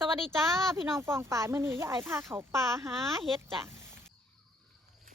สวัสดีจ้าพี่น้องปองป่ายมื่อนี้ยายพาเขาปลาหาเห็ดจ้ะ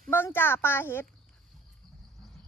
เบิ่งจ้าปลาเห็ด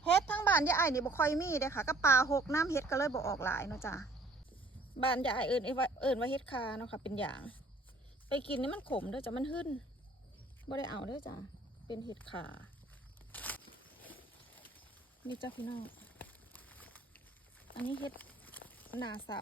เห็ดทั้งบ้านยายนี่บ่ค่อยมีเด้ค่ะก็ปลาหกน้ำเห็ดก็เลยบ่ออกหลายเนาะจ้าบ้านยายเอิญว่าเอิญว่าเห็ดคาเนาะค่ะ เป็นอย่าง ไปกินนี่มันขมเด้อจ้ะมันหึ่นบ่ได้เอาเด้อจ้ะเป็นเห็ดขานี่จ้าพี่น้องอันนี้เห็ดนาเสา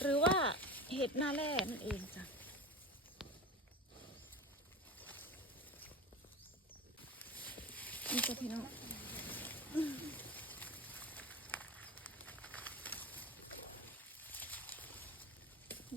หรือว่าเห็ดหน้าแร่นั่นเองจ้ะนี่จ้ะพี่น้อง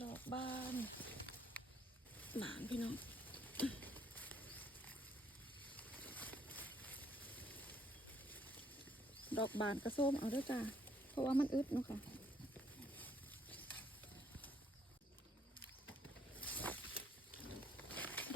ดอกบานหมานพี่น้องดอกบานกระส้มเอาด้วยจ้ะเพราะว่ามันอึดเนาะค่ะ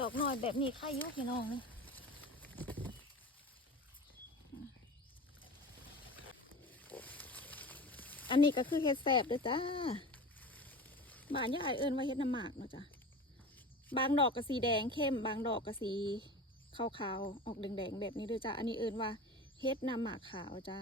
ดอกหน่อยแบบนี้ค่ายุพี่น้องเลยอันนี้ก็คือเห็ดแสบเด้อจ้าบานยายเอิญว่าเห็ดน้ำหมากเนาะจ้ะ บางดอกก็สีแดงเข้ม บางดอกก็สีขาวๆ ออกแดงๆแบบนี้เด้อจ้าอันนี้เอิญว่าเห็ดน้ำหมากขาวจ้า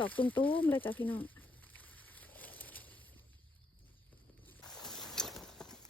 ดอกตุ้มๆเลยจ้ะพี่น้อง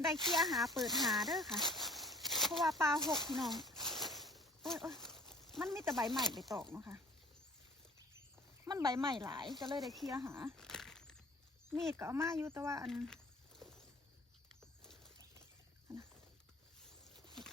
ได้เคลียหาเปิดหาเด้อค่ะ เพราะว่าปลาหกพี่น้อง โอ้ยโอ้ยมันมีแต่ใบใหม่ไปตอกเนาะค่ะมันใบใหม่หลายก็เลยได้เคลียหา มีดก็เอามาอยู่แต่ว่าอัน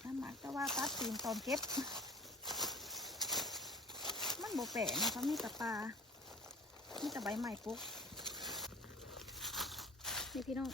น้ำหมักแต่ว่าตัดตีนตอนเก็บ มันโบแปะนะคะมีแต่ปลามีแต่ใบใหม่ปุ๊บนี่พี่น้อง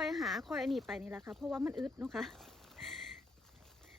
อยหาคอยอันนี้ไปนี่แหละค่ะ เพราะว่ามันอึดนะคะ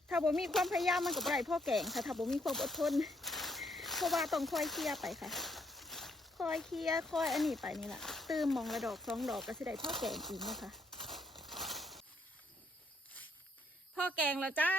ถ้าบ่มีความพยายามมันก็บ่ได้พ่อแก่งค่ะถ้าบ่มีความอดทน เพราะว่าต้องคอยเคลียร์ไปค่ะคอยเคลียร์คอยอันนี้ไปนี่แหละตืมมองละดอกสองดอกก็สิได้พ่อแก่งอีกนะคะพ่อแกงแล้วจ้า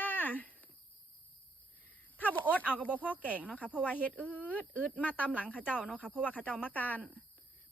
ถ้าบ่อดเอากับบ่พ่อแกงเนาะค่ะเพราะว่าเฮ็ดอืดอืดมาตามหลังข้าเจ้าเนาะค่ะเพราะว่าข้าเจ้ามาการ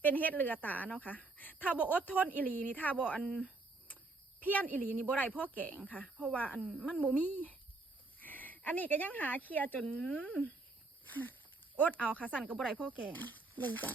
เป็นเฮ็ดเรือตาเนาะค่ะ ถ้าบ่อดทนอีหลีนี่ถ้าบ่อันเพี้ยนอีหลีนี่บ่ได้พ่อแกงค่ะ เพราะว่าอันมันบ่มี อันนี้ก็ยังหาเคลียจนอดเอาค่ะสั่นก็บ่ได้พ่อแกงเบิ่งจ้ะ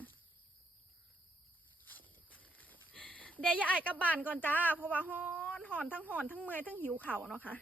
เดี๋ยวอย่าอายกลับบ้านก่อนจ้า เพราะว่าฮ้อนหอนทั้งหอนทั้งเมื่อยทั้งหิวเข่าเนาะค่ะ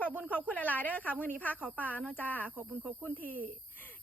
ขอบคุณขอบคุณหลายๆเด้อค่ะ มื้อนี้พาเขาป่าเนาะจ้า ขอบคุณขอบคุณที่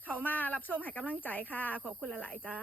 เขามารับชมให้กำลังใจค่ะ ขอบคุณหลายๆจ้า